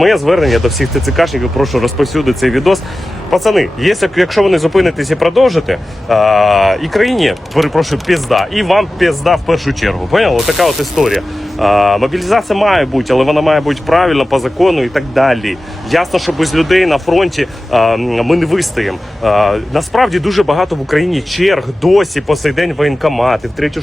Моє звернення до всіх ТЦКшників, прошу розповсюдити цей відос. Пацани, якщо, ви не зупинитесь і продовжите, а, і країні, перепрошую, пізда, і вам пізда в першу чергу. Поняли? Така от історія. А, мобілізація має бути, але вона має бути правильно по закону і так далі. Ясно, що без людей на фронті а, ми не вистоїмо. А, насправді дуже багато в Україні черг досі по сей день воєнкомати, в третю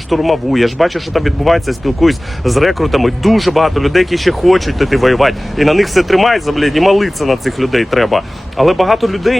штурмову. Я ж бачу, що там відбувається, спілкуюсь з рекрутами. Дуже багато людей, які ще хочуть туди воювати. І на них все тримається, блядь, і молитися на цих людей треба. Але багато людей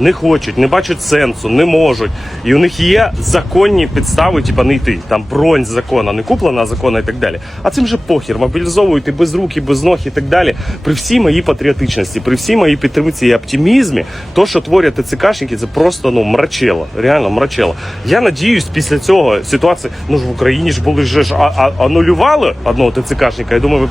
не хочуть, не бачать сенсу, не можуть. І у них є законні підстави, типа не йти. Там бронь закона, не куплена закона і так далі. А цим же похір, мобілізовують і без рук, і без ног і так далі. При всій моїй патріотичності, при всій моїй підтримці і оптимізмі, то, що творять ТЦКшники, це просто ну мрачело. Реально мрачело. Я надіюсь, після цього ситуації, ну ж в Україні ж були ж а, а, анулювали одного ТЦКшника. Я думаю, ви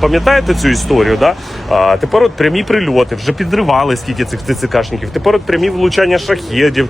пам'ятаєте цю історію, да? А тепер от прямі прильоти, вже підривали скільки цих ТЦКшників. Тепер от прямі влучання шахедів,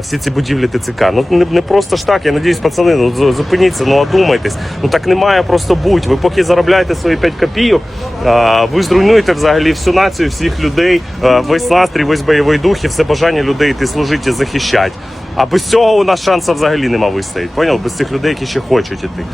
всі ці будівлі ТЦК. Ну не, не просто ж так. Я надіюсь, пацани, ну зупиніться, ну одумайтесь. Ну так не має просто бути. Ви поки заробляєте свої 5 копійок, а, ви зруйнуєте взагалі всю націю, всіх людей, а, весь настрій, весь бойовий дух і все бажання людей йти служити і захищати. А без цього у нас шансу взагалі нема вистояти. Поняв? Без цих людей, які ще хочуть іти.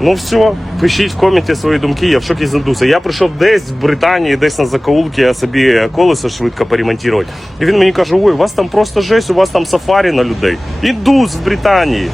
Ну все, пишіть в коменті свої думки, я в шокі з індуса. Я прийшов десь в Британії, десь на закоулки, я собі колесо швидко поремонтувати. І він мені каже: ой, у вас там просто жесть, у вас там сафарі на людей. Індус в Британії.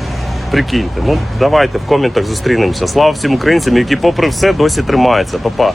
Прикиньте, ну давайте в коментах зустрінемося. Слава всім українцям, які попри все досі тримаються. Па-па.